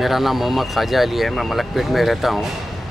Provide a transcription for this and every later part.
मेरा नाम मोहम्मद ख्वाजा अली है, मैं मलकपेट में रहता हूँ।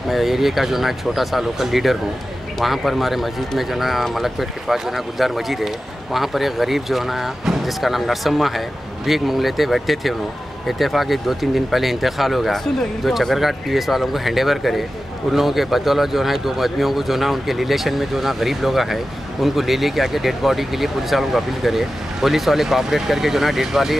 मैं एरिया का जो ना छोटा सा लोकल लीडर हूँ। वहाँ पर हमारे मस्जिद में जो ना मलकपेट के पास जो ना गुद्दार मस्जिद है, वहाँ पर एक गरीब जो है ना जिसका नाम नरसम्मा है, भीख मंग लेते बैठते थे उन्होंने इतफाक़ दो तीन दिन पहले इंतकाल होगा, जो चकरघाट पी एस वालों को हैंड ओवर करे। उन लोगों के बदौलत जो है, दो आदमियों को जो ना उनके रिलेशन में जो ना गरीब लोग हैं, उनको ले ले के आके डेड बॉडी के लिए पुलिस वालों को अपील करे। पुलिस वाले कॉपरेट करके जो ना डेड बॉडी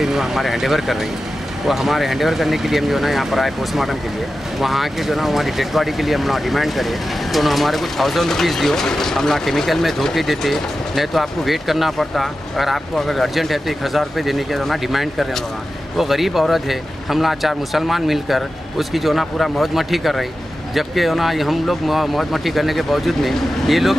हमारे हैंड ओवर कर रहे हैं। वो हमारे हैंड ओवर करने के लिए हम जो है ना यहाँ पर आए पोस्टमार्टम के लिए। वहाँ के जो ना हमारी डेड बॉडी के लिए हम ना डिमांड करें। तो उन्होंने हमारे को थाउज़ेंड रुपीज़ दियो। हम ना केमिकल में धो के देते। नहीं तो आपको वेट करना पड़ता। अगर आपको अगर अर्जेंट है तो एक हज़ार रुपये देने के जो ना डिमांड कर रहे हैं वो गरीब औरत है। हम ना चार मुसलमान मिलकर उसकी जो ना पूरा मौज मठी कर रही जबकि ना हम लोग मौत मट्टी करने के बावजूद में ये लोग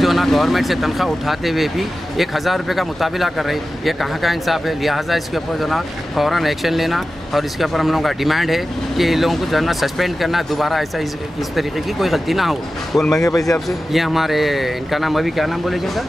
जो ना गवर्नमेंट से तनख्वाह उठाते हुए भी एक हज़ार रुपये का मुताबिला कर रहे हैं। ये कहाँ का इंसाफ है? लिहाजा इसके ऊपर जो ना फ़ौर एक्शन लेना और इसके ऊपर हम लोगों का डिमांड है कि इन लोगों को जो है ना सस्पेंड करना दोबारा ऐसा इस, इस तरीके की कोई गलती ना हो। कौन मांगे पैसे आपसे? ये हमारे इनका नाम अभी क्या नाम बोले जिनका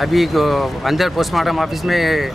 अभी अंदर पोस्टमार्टम ऑफ़िस में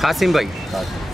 खासिम भाई।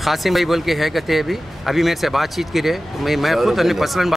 कासिम भाई बोल के है कहते हैं अभी। अभी मेरे से बातचीत की रहे। तो मैं मैं खुद पर्सनल